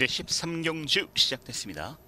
네, 13경주 시작됐습니다.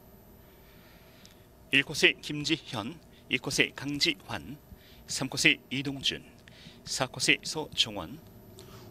1코스의 김지현, 2코스의 강지환, 3코스의 이동준, 4코스의 서종원,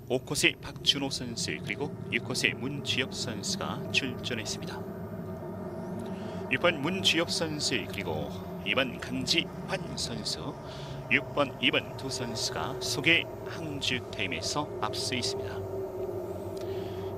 5코스의 박준호 선수 그리고 6코스의 문주엽 선수가 출전했습니다. 6번 문주엽 선수 그리고 2번 강지환 선수 6번 2번 두 선수가 소개 항주 타임에서 앞서 있습니다.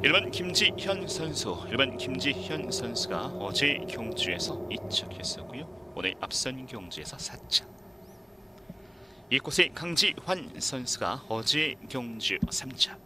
1번 김지현 선수, 1번 김지현 선수가 어제 경주에서 2착했었고요. 오늘 앞선 경주에서 4착. 이곳의 강지환 선수가 어제 경주 3착.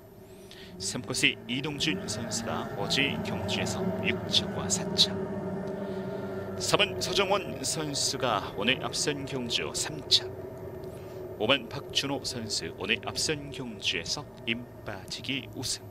3곳의 이동준 선수가 어제 경주에서 6착과 4착. 4번 서정원 선수가 오늘 앞선 경주 3착. 5번 박준호 선수 오늘 앞선 경주에서 임빠지기 우승.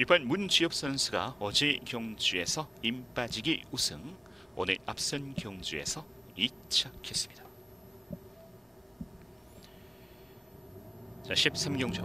6번 문지엽 선수가 어제 경주에서 임빠지기 우승, 오늘 앞선 경주에서 2착했습니다. 자, 13경주.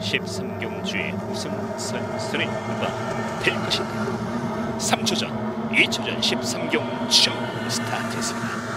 13경주의 우승 선수는 누가 될 것인가? 3초 전, 2초 전 13경주 스타트했습니다.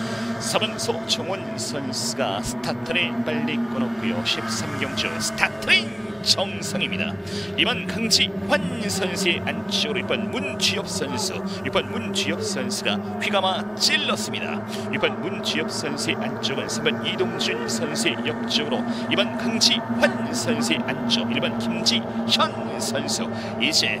3번 소정원 선수가 스타트를 빨리 끊었고요. 13경주 스타트는 정상입니다. 이번 강지환 선수의 안쪽으로 6번 문주엽 선수 6번 문주엽 선수가 휘감아 찔렀습니다. 6번 문주엽 선수의 안쪽은 3번 이동준 선수의 옆쪽으로 2번 강지환 선수의 안쪽 1번 김지현 선수 이제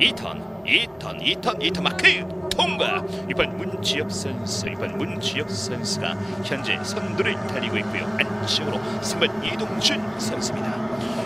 2턴 2턴 2턴 2턴 마크 통과. 6번 문지엽 선수 6번 문지엽 선수가 현재 선두를 달리고 있고요. 안쪽으로 3번 이동준 선수입니다.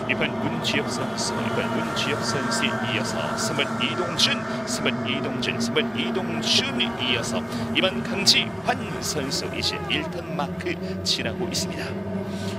6번 문지엽 선수 6번 문지엽 선수에 이어서 3번 이동준 3번 이동준 3번 이동준에 이어서 2번 강지환 선수 이제 1턴 마크 지나고 있습니다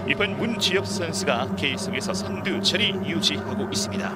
6번 문지엽 선수가 계속해서 선두 자리 유지하고 있습니다.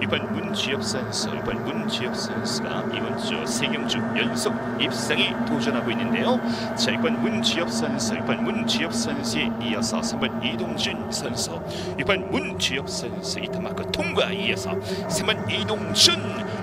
6번 문지엽 선수, 6번 문지엽 선수가 이번 주 세 경주 연속 입상에 도전하고 있는데요. 자, 6번 문지엽 선수, 6번 문지엽 선수에 이어서 3번 이동준 선수, 6번 문지엽 선수 이터마크 통과 이어서 3번 이동준,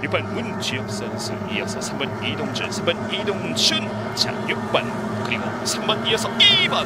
6번 문지엽 선수 이어서 3번 이동준, 3번 이동준, 자, 6번 그리고 3번 이어서 2번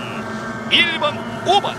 1번, 5번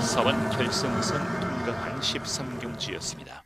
4번 결승선 통과한 13경주였습니다.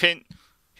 팬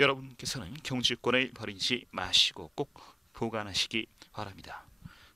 여러분께서는 경주권을 버리지 마시고 꼭 보관하시기 바랍니다.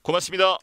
고맙습니다.